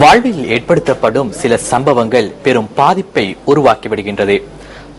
வாழ்வில் ஏற்படுத்தப்படும் சில சம்பவங்கள் பெரும் பாதிப்பை உருவாக்கிவிடுகின்றது.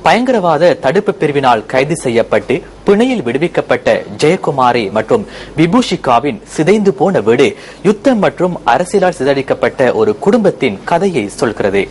பயங்கரவாத தடுப்பு பிரிவினால் கைது செய்யப்பட்டு பிணையில் விடுவிக்கப்பட்ட ஜெயக்குமாரி மற்றும் விபூஷிகாவின் சிதைந்து போன வீடு யுத்தம் மற்றும் அரசியலால் சிதறடிக்கப்பட்ட ஒரு குடும்பத்தின் கதையை சொல்கிறது.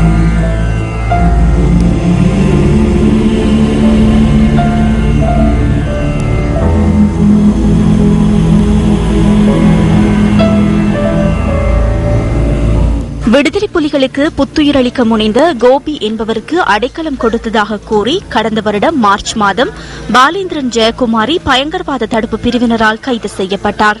விடுதலை புலிகளுக்கு புத்துயிர் அளிக்க முனைந்த கோபி என்பவருக்கு அடைக்கலம் கொடுத்ததாக கூறி கடந்த வருடம் மார்ச் மாதம் பாலேந்திரன் ஜெயக்குமாரி பயங்கரவாத தடுப்பு பிரிவினரால் கைது செய்யப்பட்டாா்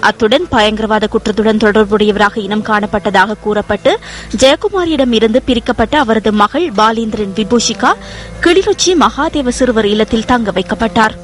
அத்துடன் பயங்கரவாத குற்றத்துடன் தொடர்புடையவராக இனம் காணப்பட்டதாக கூறப்பட்டு ஜெயக்குமாரியிடம் இருந்து பிரிக்கப்பட்ட அவரது மகள் பாலேந்திரன் விபூஷிகா கிளிநொச்சி மகாதேவ சிறுவர் இல்லத்தில் தங்க வைக்கப்பட்டார்.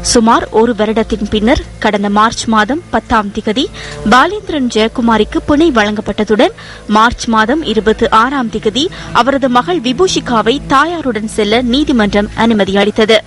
சுமார் ஒரு வருடத்தின் பின்னர் கடந்த மார்ச் மாதம் பத்தாம் திகதி பாலேந்திரன் ஜெயக்குமாரிக்கு பிணை வழங்கப்பட்டதுடன் மார்ச் மாதம் இருபத்தி ஆறாம் திகதி அவரது மகள் விபூஷிகாவை தாயாருடன் செல்ல நீதிமன்றம் அனுமதி அளித்தது.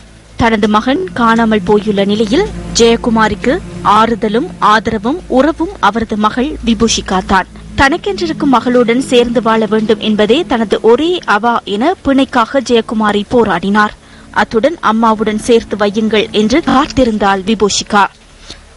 தனது மகன் காணாமல் போயுள்ள நிலையில் ஜெயக்குமாரிக்கு ஆறுதலும் ஆதரவும் உறவும் அவரது மகள் விபூஷிகா தான் தனக்கென்றிருக்கும் மகளுடன் சேர்ந்து வாழ வேண்டும் என்பதே தனது ஒரே அவா என பிணைக்காக ஜெயக்குமாரி போராடினார். அத்துடன் அம்மாவுடன் சேர்த்து வையுங்கள் என்று காத்திருந்தாள் விபூஷிகா.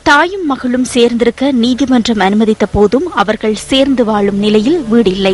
தாயும் மகளும் சேர்ந்திருக்க நீதிமன்றம் அனுமதித்த போதும் அவர்கள் சேர்ந்து வாழும் நிலையில் வீடில்லை.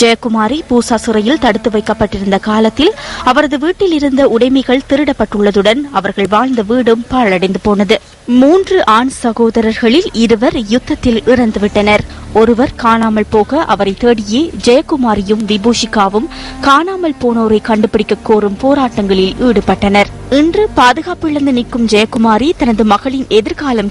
ஜெயக்குமாரி பூசா சிறையில் தடுத்து வைக்கப்பட்டிருந்த காலத்தில் அவரது வீட்டில் இருந்த உடைமைகள் திருடப்பட்டுள்ளதுடன் அவர்கள் வாழ்ந்த வீடும் பாழடைந்து போனது. மூன்று ஆண் சகோதரர்களில் இருவர் யுத்தத்தில் இறந்துவிட்டனர். ஒருவர் காணாமல் போக அவரை தேடியே ஜெயக்குமாரியும் விபூஷிகாவும் காணாமல் போனோரை கண்டுபிடிக்க கோரும் போராட்டங்களில் ஈடுபட்டனர். இன்று பாதுகாப்பு இழந்து நிற்கும் ஜெயக்குமாரி தனது மகளின் எதிர்காலம்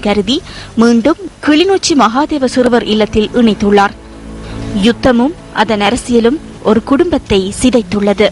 கருதி மீண்டும் கிளிநொச்சி மகாதேவ சிறுவர் இல்லத்தில் இணைத்துள்ளார். யுத்தமும் அதன் அரசியலும் ஒரு குடும்பத்தை சிதைத்துள்ளது.